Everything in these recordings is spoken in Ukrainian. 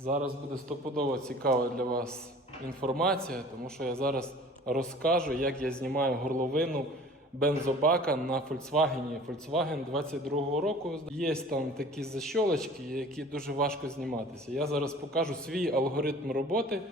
Зараз буде стопудово цікава для вас інформація, тому що я зараз розкажу, як я знімаю горловину бензобака на Volkswagen. Volkswagen 22 року. Є там такі защолочки, які дуже важко зніматися. Я зараз покажу свій алгоритм роботи,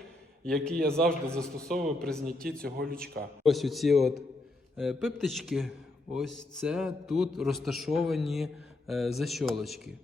який я завжди застосовую при знятті цього лючка. Ось оці от е, пиптички, ось це тут розташовані е, защолочки.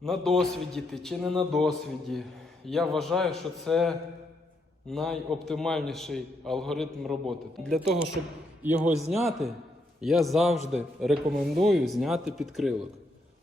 На досвіді ти чи не на досвіді. Я вважаю, що це найоптимальніший алгоритм роботи. Для того, щоб його зняти, я завжди рекомендую зняти підкрилок.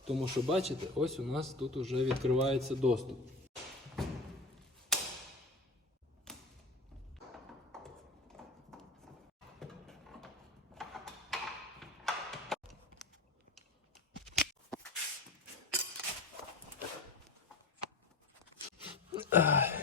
Тому що, бачите, ось у нас тут вже відкривається доступ.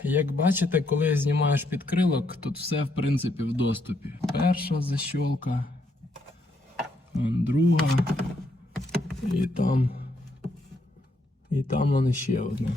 Як бачите, коли знімаєш підкрилок, тут все в принципі в доступі. Перша защолка, друга, і там, і там вон ще одна.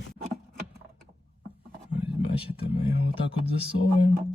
Ось бачите, ми його отак от засовуємо.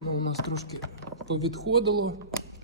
Ну, у нас трошки повідходило.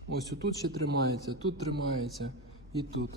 Ось отут ще тримається, тут тримається і тут.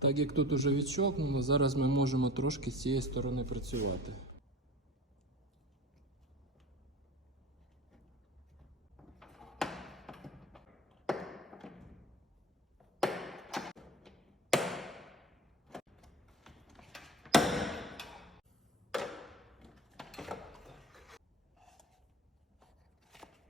Так як тут уже відщокнуло, зараз ми можемо трошки з цієї сторони працювати.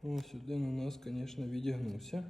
Ось один у нас, звісно, відігнувся.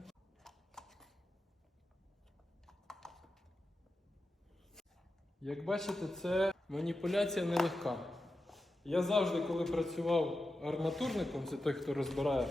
Як бачите, це маніпуляція нелегка. Я завжди, коли працював арматурником, це той, хто розбирає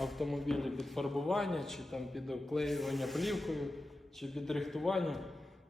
автомобілі під фарбування, чи там під обклеювання плівкою, чи під рихтування,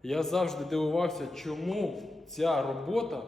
я завжди дивувався, чому ця робота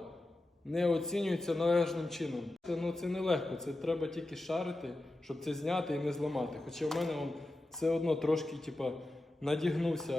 не оцінюється належним чином. Це, ну, це нелегко, це треба тільки шарити, щоб це зняти і не зламати. Хоча в мене все одно трошки типа, надігнувся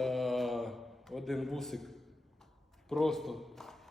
один вусик. Просто,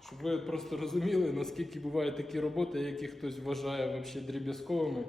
щоб ви просто розуміли, наскільки бувають такі роботи, які хтось вважає взагалі дріб'язковими.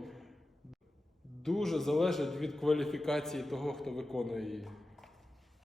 Дуже залежать від кваліфікації того, хто виконує її.